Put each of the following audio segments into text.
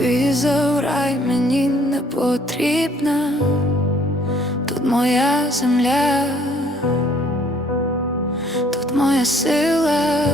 Віза в рай мені не потрібна, тут моя земля, тут моя сила.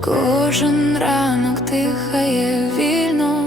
Кожен ранок дихає вільно,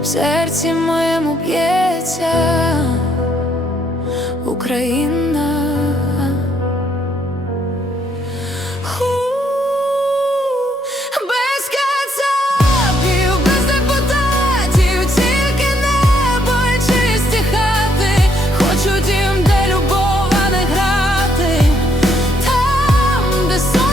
в серці моєму б'ється Україна.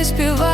Де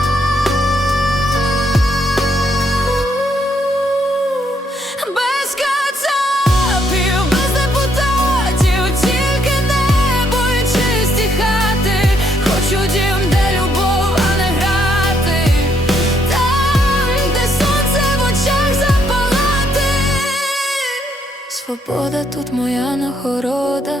Свобода тут моя нагорода,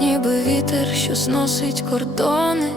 ніби вітер, що зносить кордони.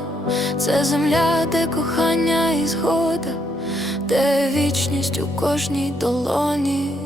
Це земля, де кохання і згода, де вічність у кожній долоні.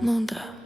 弄得。